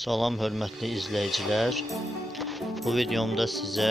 Salam hörmətli izləyicilər. Bu videomda sizə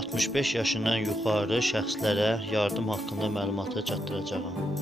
65 yaşından yuxarı şəxslərə yardım haqqında məlumatı çatdıracağam.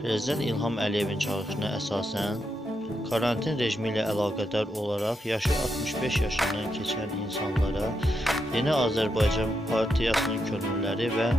Prezident İlham Əliyevin çağırışına əsasən karantin rejimi ilə əlaqədar olaraq yaşı 65 yaşından keçən insanlara Yeni Azərbaycan Partiyasının könüllüləri və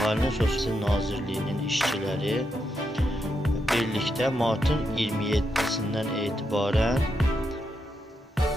Əhalinin Sosial Nazirliyinin işçiləri birlikdə martın 27-sindən etibarən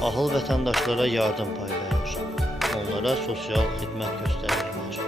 ahıl vətəndaşlara yardım paylayır. Onlara sosial xidmət göstərirlər.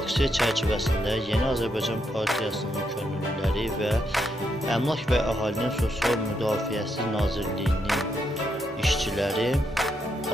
Aksiya çərçivəsində Yeni Azərbaycan Partiyasının könüllüləri və Əmlak və Əhalinin Sosial Müdafiəsi Nazirliyinin işçiləri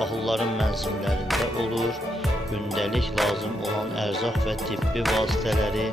ahılların mənzillərində olur, gündəlik lazım olan ərzaq və tibbi vasitələri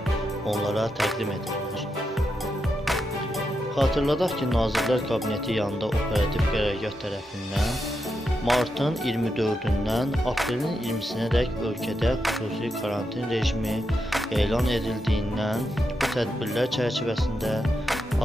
onlara təqdim edirlər. Xatırladaq ki, Nazirlər Kabineti yanında operativ qərargah tərəfindən martın 24-dən aprelin 20-sinədək ölkədə xüsusi karantin rejimi elan edildiyindən bu tədbirlər çərçivəsində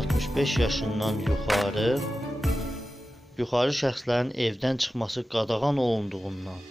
65 yaşından yuxarı yuxarı şəxslərin evdən çıxması qadağan olunduğundan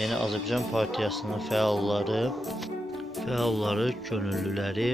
Yeni Azərbaycan Partiyasının fəalları fəalları, könüllüləri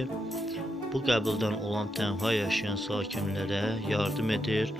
bu qəbildən olan tənha yaşayan sakinlərə yardım edir,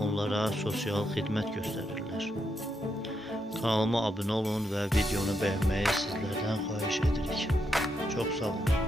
onlara sosial xidmət göstərirlər. Kanalıma abunə olun və videonu bəyənməyi sizlərdən xahiş edirik. Çox sağ olun.